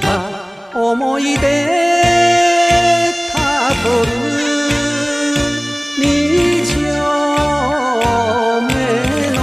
た思い出たどる二丁目の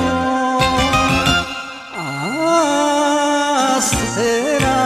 あせら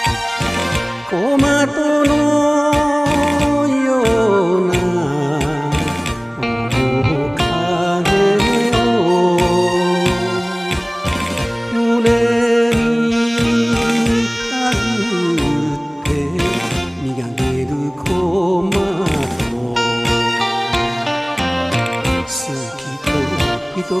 と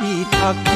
言いたき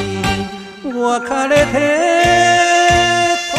別れて遠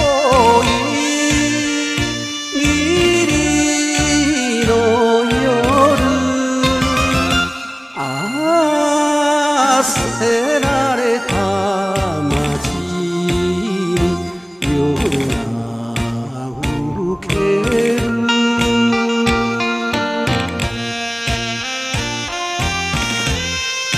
い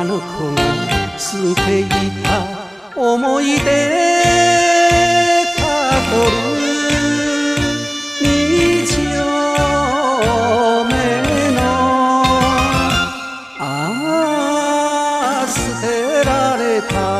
あの子が捨ていた思い出たどる捨てられた。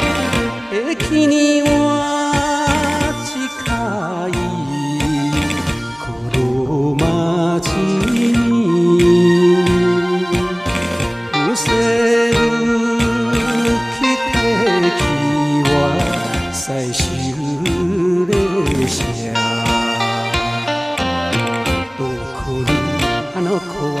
の子は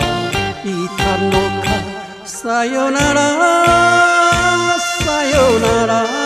いたのか。さよならさよなら。